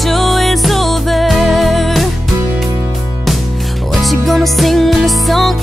show is over. What you gonna sing when the song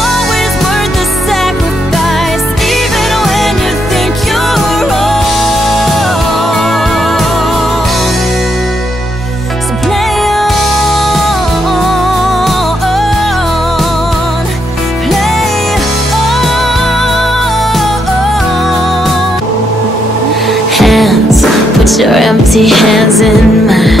Your empty hands in mine.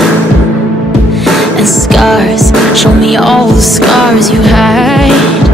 And scars, show me all the scars you hide.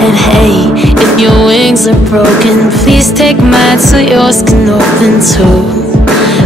And hey, if your wings are broken Please take mine so yours can open too.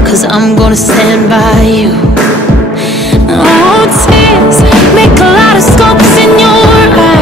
Cause I'm gonna stand by you. Oh, tears make a lot of sculpts in your eyes.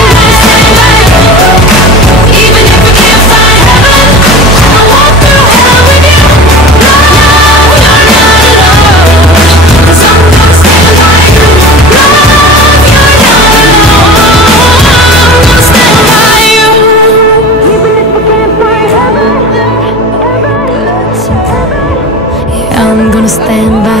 gonna stand by.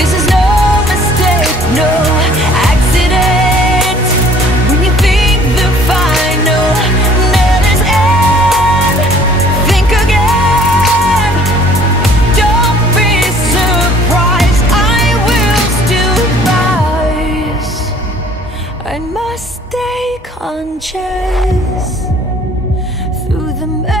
The